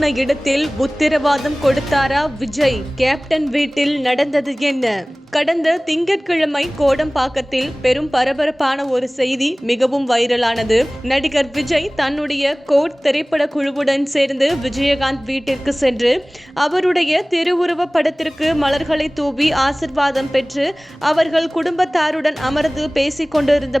போன இடத்தில் உத்தரவாதம் கொடுத்தாரா விஜய்? கேப்டன் வீட்டில் நடந்தது என்ன? கடந்த திங்கட்கிழமை கோடம்பாக்கத்தில் பெரும் பரபரப்பான ஒரு செய்தி மிகவும் வைரலானது. நடிகர் விஜய் தன்னுடைய கோட் திரைப்பட குழுவுடன் சேர்ந்து விஜயகாந்த் வீட்டிற்கு சென்று அவருடைய திருவுருவ படத்திற்கு மலர்களை தூவி ஆசிர்வாதம் பெற்று அவர்கள் குடும்பத்தாருடன் அமர்ந்து பேசிக் கொண்டிருந்த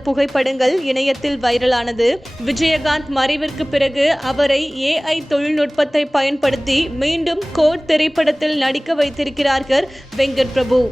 புகைப்படங்கள் இணையத்தில் வைரலானது. விஜயகாந்த் மறைவிற்கு பிறகு அவரை ஏஐ தொழில்நுட்பத்தை பயன்படுத்தி மீண்டும் கோட் திரைப்படத்தில் நடிக்க வைத்திருக்கிறார்கள் வெங்கட் பிரபு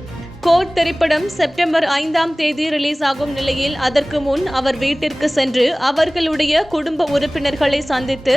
கோட் திரைப்படம் செப்டம்பர் ஐந்தாம் தேதி ரிலீஸ் ஆகும் நிலையில் அதற்கு முன் அவர் வீட்டிற்கு சென்று அவர்களுடைய குடும்ப உறுப்பினர்களை சந்தித்து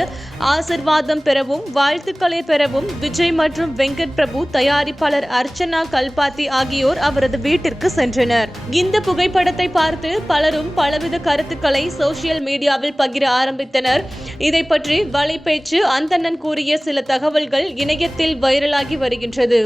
ஆசிர்வாதம் பெறவும் வாழ்த்துக்களை பெறவும் விஜய் மற்றும் வெங்கட் பிரபு தயாரிப்பாளர் அர்ச்சனா கல்பாத்தி ஆகியோர் அவரது வீட்டிற்கு சென்றனர். இந்த புகைப்படத்தை பார்த்து பலரும் பலவித கருத்துக்களை சோசியல் மீடியாவில் பகிர ஆரம்பித்தனர். இதை பற்றி வலைப்பேச்சு அந்தண்ணன் கூறிய சில தகவல்கள் இணையத்தில் வைரலாகி வருகின்றது.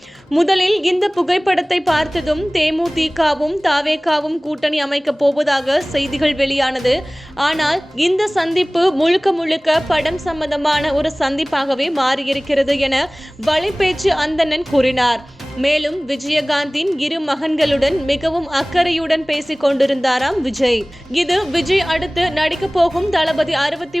முதலில் இந்த புகைப்படத்தை பார்த்ததும் தேமுதிகவும் தாவேகாவும் கூட்டணி அமைக்கப் போவதாக செய்திகள் வெளியானது. ஆனால் இந்த சந்திப்பு முழுக்க முழுக்க படம் சம்பந்தமான ஒரு சந்திப்பாகவே மாறியிருக்கிறது என வலைபேச்சு அந்தணன் கூறினார். மேலும் விஜயகாந்தின் இரு மகன்களுடன் மிகவும் அக்கறையுடன் பேசிக் கொண்டிருந்தாராம் விஜய். இது விஜய் அடுத்து நடிக்க போகும் தளபதி அறுபத்தி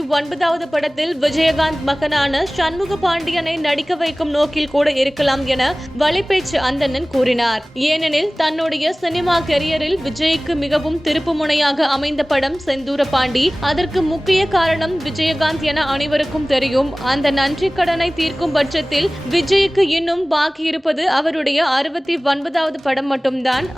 ஒன்பதாவது படத்தில் விஜயகாந்த் மகனான சண்முக பாண்டியனை நடிக்க வைக்கும் நோக்கில் கூட இருக்கலாம் என வலைப்பேச்சு அந்தணன் கூறினார். ஏனெனில் தன்னுடைய சினிமா கெரியரில் விஜய்க்கு மிகவும் திருப்புமுனையாக அமைந்த படம் செந்தூர பாண்டி அதற்கு முக்கிய காரணம் விஜயகாந்த் என அனைவருக்கும் தெரியும். அந்த நன்றி கடனை தீர்க்கும் பட்சத்தில் விஜய்க்கு இன்னும் பாக்கி இருப்பது அவருடைய அவருடைய அறுபத்தி ஒன்பதாவது படம் மட்டும்தான்.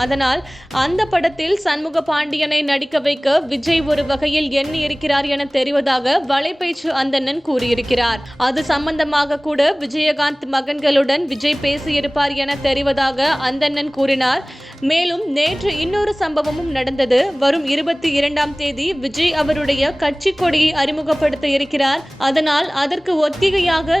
அதனால் அந்த படத்தில் சண்முக பாண்டியனை நடிக்க வைக்க விஜய் ஒரு வகையில் எண்ணி இருக்கிறார் என தெரிவதாக வலைப்பேச்சு அந்தண்ணன் கூறியிருக்கிறார். அது சம்பந்தமாக கூட விஜயகாந்த் மகன்களுடன் விஜய் பேசியிருப்பார் என தெரிவதாக அந்தண்ணன் கூறினார். மேலும் நேற்று இன்னொரு சம்பவமும் நடந்தது. வரும் இருபத்தி இரண்டாம் தேதி விஜய் அவருடைய கட்சி கொடியை அறிமுகப்படுத்த இருக்கிறார். அதனால் அதற்கு ஒத்திகையாக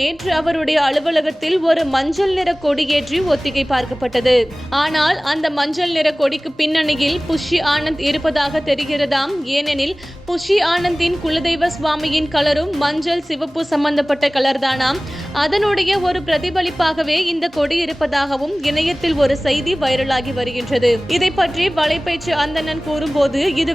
நேற்று அவருடைய அலுவலகத்தில் ஒரு மஞ்சள் நிற கொடியேற்றி ஒத்திகை பார்க்கப்பட்டது. ஆனால் அந்த மஞ்சள் நிற கொடிக்கு பின்னணியில் புஷி ஆனந்த் இருப்பதாக தெரிகிறதாம். ஏனெனில் புஷி ஆனந்தின் குலதெய்வ சுவாமியின் கலரும் மஞ்சள் சிவப்பு சம்பந்தப்பட்ட கலர்தானாம். அதனுடைய ஒரு பிரதிபலிப்பாகவே இந்த கொடி இருப்பதாகவும் இணையத்தில் ஒரு செய்தி வைரலாகி வருகின்றது. இதை பற்றி வலைப்பேச்சு அந்தணன் கூறும்போது இது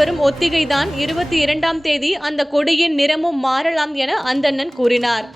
வெறும் ஒத்திகைதான். இருபத்தி இரண்டாம் தேதி அந்த கொடியின் நிறமும் மாறலாம் என அந்தண்ணன் கூறினார்.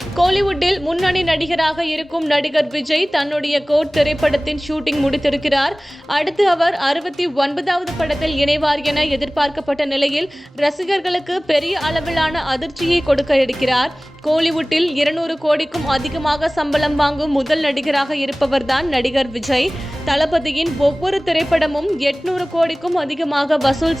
கோலிவுட்டில் முன்னணி நடிகராக இருக்கும் நடிகர் விஜய் தன்னுடைய கோட் திரைப்படத்தின் ஷூட்டிங் முடித்திருக்கிறார். அடுத்து அவர் அறுபத்தி ஒன்பதாவது படத்தில் இணைவார் என எதிர்பார்க்கப்பட்ட நிலையில் ரசிகர்களுக்கு பெரிய அளவிலான அதிர்ச்சியை கொடுக்க இருக்கிறார் கோலிவுட்டில் இருநூறு கோடிக்கும் அதிகமாக சம்பளம் வாங்கும் முதல் நடிகராக இருப்பவர்தான் நடிகர் விஜய். தளபதியின் ஒவ்வொரு திரைப்படமும் எட்நூறு கோடிக்கும் அதிகமாக வசூல்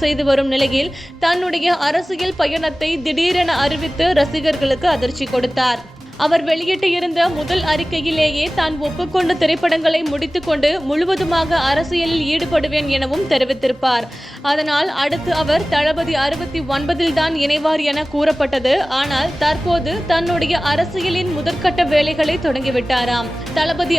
செய்து வரும் நிலையில் தன்னுடைய அரசியல் பயணத்தை திடீரென அறிவித்து ரசிகர்களுக்கு அதிர்ச்சி கொடுத்தார். அவர் வெளியிட்டு இருந்த முதல் அறிக்கையிலேயே தான் ஒப்புக்கொண்ட திரைப்படங்களை முடித்துக்கொண்டு முழுவதுமாக அரசியலில் ஈடுபடுவேன் எனவும் தெரிவித்திருப்பார். அதனால் அடுத்து அவர் தளபதி அறுபத்தி ஒன்பதில் தான் இணைவார் என கூறப்பட்டது. ஆனால் தற்போது தன்னுடைய அரசியலின் முதற்கட்ட வேலைகளை தொடங்கிவிட்டாராம். தளபதி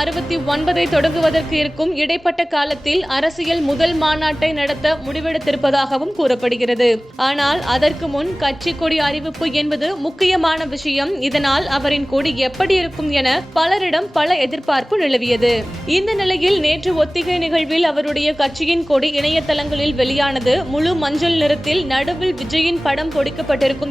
அறுபத்தி ஒன்பதை தொடங்குவதற்கு இருக்கும் இடைப்பட்ட காலத்தில் அரசியல் முதல் மாநாட்டை நடத்த முடிவெடுத்திருப்பதாகவும் கூறப்படுகிறது. ஆனால் அதற்கு முன் கட்சி கொடி அறிவிப்பு என்பது முக்கியமான விஷயம். இதனால் அவரின் கொடி எப்படி இருக்கும் என பலரிடம் பல எதிர்பார்ப்பு நிலவியது. இந்த நிலையில் நேற்று ஒத்திகை நிகழ்வில் அவருடைய கட்சியின் கொடி இணையதளங்களில் வெளியானது முழு மஞ்சள் நிறத்தில் நடுவில் விஜயின் படம் பொடிக்கப்பட்டிருக்கும்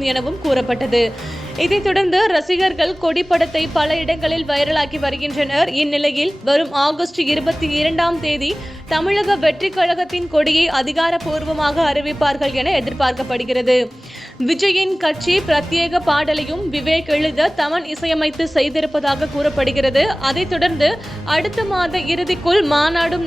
எனவும் கூறப்பட்டது. இதைத் தொடர்ந்து ரசிகர்கள் கொடி படத்தை பல இடங்களில் வைரலாக்கி வருகின்றனர். இந்நிலையில் வரும் ஆகஸ்ட் இருபத்தி இரண்டாம் தேதி தமிழக வெற்றி கழகத்தின் கொடியை அதிகாரப்பூர்வமாக அறிவிப்பார்கள் என எதிர்பார்க்கப்படுகிறது. விஜயின் கட்சி பிரத்யேக பாடலையும் விவேக் எழுத தமன் இசையமைத்து செய்திருப்பதாக கூறப்படுகிறது. அதைத் தொடர்ந்து அடுத்த மாத இறுதிக்குள் மாநாடும்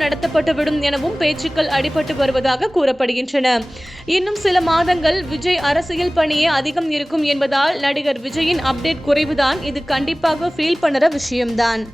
நடத்தப்பட்டுவிடும் எனவும் பேச்சுக்கள் அடிபட்டு வருவதாக கூறப்படுகின்றன. இன்னும் சில மாதங்கள் விஜய் அரசியல் பணியே அதிகம் இருக்கும் என்பதால் நடிகர் நடிகர் விஜயின் அப்டேட் குறைவுதான். இது கண்டிப்பாக ஃபீல் பண்ணுற விஷயம்தான்.